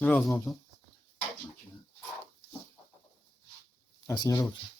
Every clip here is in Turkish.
Ne lazım amca? Ha sinyale bakacağım.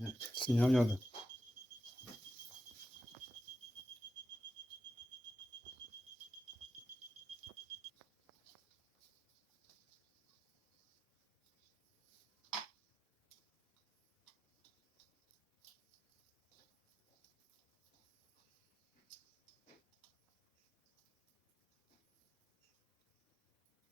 Evet. Sinyal geldi.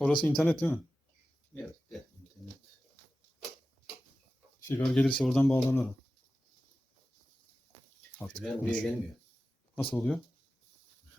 Orası internet değil mi? Evet. evet. internet. Fiber gelirse oradan bağlanır. Artık Fiber buraya gelmiyor. Nasıl oluyor?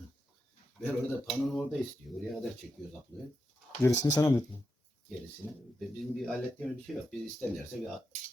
Ver orada panon orada istiyor. Oraya kadar çekiyor kaplığı. Gerisini sen hallettin. Gerisini. Bizim bir hallettiğimiz bir şey yok. Biz isterlerse bir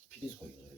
priz koyuyoruz.